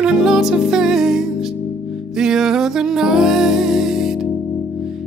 feeling lots of things the other night.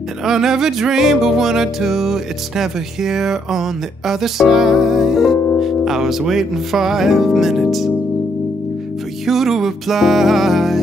And I never dream, but when I do, it's never here on the other side. I was waiting five minutes for you to reply.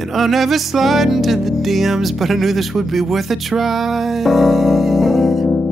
And I never slide into the DMs, but I knew this would be worth a try.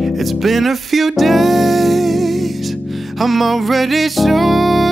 It's been a few days, I'm already sure.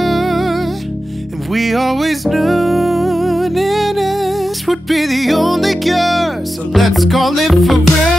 We always knew this would be the only cure. So let's call it forever.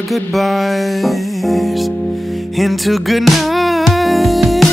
Our goodbyes into good nights.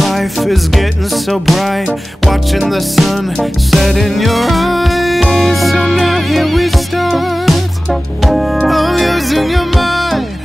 Life is getting so bright, watching the sun set in your eyes. So now here we start. I'm using your mind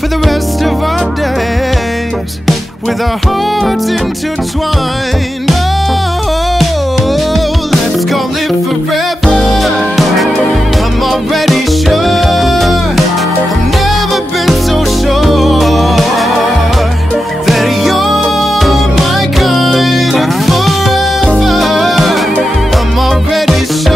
for the rest of our days, with our hearts intertwined.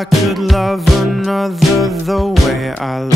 I could love another the way I love.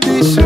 This.